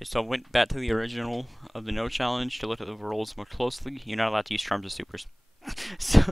Okay, so I went back to the original of the no challenge to look at the rules more closely. You're not allowed to use charms or supers. so,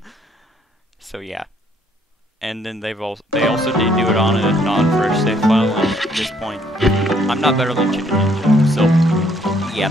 so yeah. And then they've also they also did do it on a non-fresh save file. At this point, I'm not better than Chicken Ninja. So, yeah.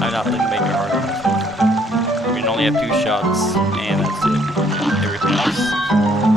I'm not to make it harder. We can only have two shots, and that's it. Everything else,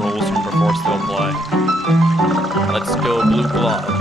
rules from before still apply. Let's go Blue Blood.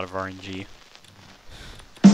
Lot of RNG.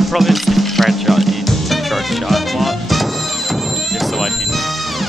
Probably just red shot and charge shot a lot, just so I can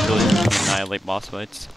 really annihilate boss fights.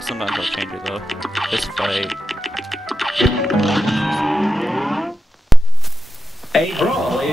Sometimes I'll change it though. This fight, A brawl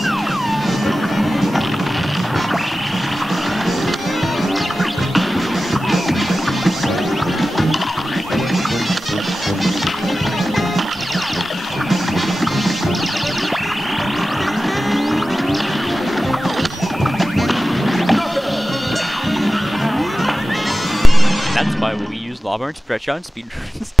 use Stretch and Speedruns.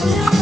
谢。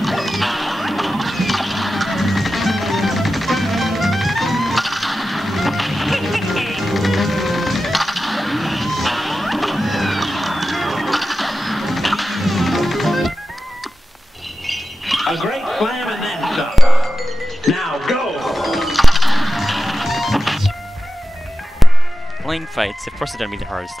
Fights, of course, are gonna be the hardest.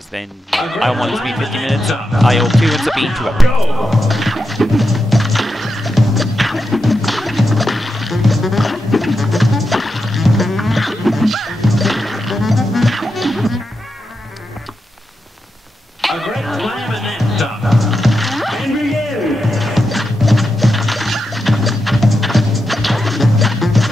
because then I want it to be 50 minutes. IO2 ends up being 2 hours.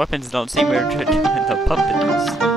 Weapons don't seem where to the puppets.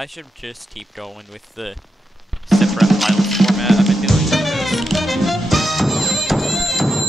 I should just keep going with the separate files format I've been doing because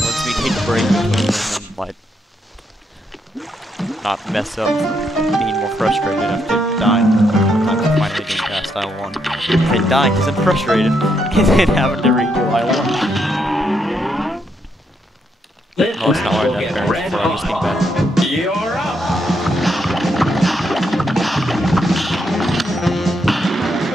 once we take a break between them and like not mess up being more frustrated after dying. I'm finally getting past I1 and dying because I'm frustrated and then having to redo I1.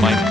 Mike.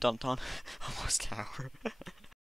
IL1